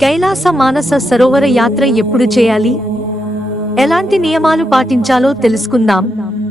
కైలాస మానస సరోవర యాత్ర ఎప్పుడు చేయాలి? ఎలాంటి నియమాలు పాటించాలో తెలుసుకుందాం.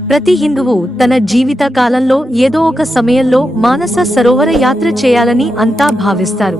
ప్రతి హిందువు తన జీవిత కాలంలో ఏదో ఒక సమయంలో మానస సరోవర యాత్ర చేయాలని అంతా భావిస్తారు.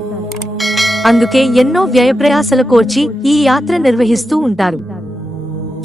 అందుకే ఎన్నో వ్యయప్రయాసల కోర్చి ఈ యాత్ర నిర్వహిస్తూ ఉంటారు.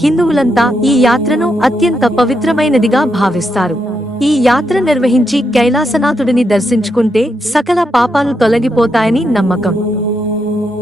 హిందువులంతా ఈ యాత్రను అత్యంత పవిత్రమైనదిగా భావిస్తారు. ఈ యాత్ర నిర్వహించి కైలాసనాథుడిని దర్శించుకుంటే సకల పాపాలు తొలగిపోతాయని నమ్మకం.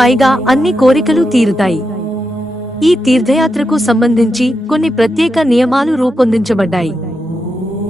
పైగా అన్ని కోరికలు తీరుతాయి. ఈ తీర్థయాత్రకు సంబంధించి కొన్ని ప్రత్యేక నియమాలు రూపొందించబడ్డాయి.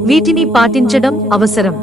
వీటిని పాటించడం అవసరం.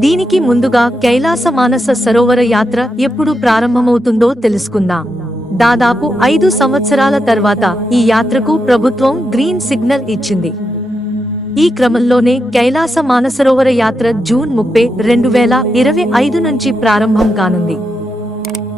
దీనికి ముందుగా కైలాస మానస సరోవర యాత్ర ఎప్పుడు ప్రారంభమవుతుందో తెలుసుకుందాం. దాదాపు ఐదు సంవత్సరాల తర్వాత ఈ యాత్రకు ప్రభుత్వం గ్రీన్ సిగ్నల్ ఇచ్చింది. ఈ క్రమంలోనే కైలాస మానసరోవర యాత్ర జూన్ ముప్పై రెండు వేల ఇరవై ఐదు నుంచి ప్రారంభం కానుంది.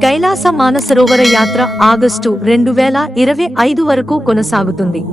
కైలాస మానసరోవర యాత్ర ఆగస్టు రెండు వేల ఇరవై ఐదు వరకు కొనసాగుతుంది.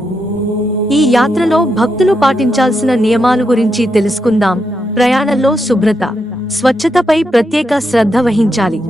ఈ యాత్రలో భక్తులు పాటించాల్సిన నియమాలు గురించి తెలుసుకుందాం. ప్రయాణంలో శుభ్రత స్వచ్ఛతపై ప్రత్యేక శ్రద్ధ వహించాలి.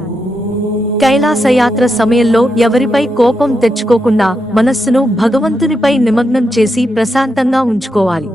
కైలాస యాత్ర సమయంలో ఎవరిపై కోపం తెచ్చుకోకుండా మనస్సును భగవంతునిపై నిమగ్నం చేసి ప్రశాంతంగా ఉంచుకోవాలి.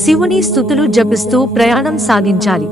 శివుని స్థుతులు జపిస్తూ ప్రయాణం సాగించాలి.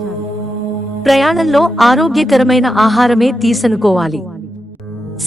ప్రయాణంలో ఆరోగ్యకరమైన ఆహారమే తీసనుకోవాలి.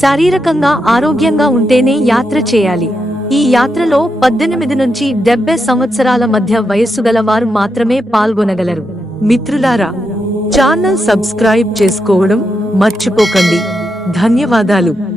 శారీరకంగా ఆరోగ్యంగా ఉంటేనే యాత్ర చేయాలి. ఈ యాత్రలో పద్దెనిమిది నుంచి డెబ్బై సంవత్సరాల మధ్య వయస్సు గల వారు మాత్రమే పాల్గొనగలరు. మిత్రులారా ఛానల్ సబ్స్క్రైబ్ చేసుకోవడం మర్చిపోకండి. ధన్యవాదాలు.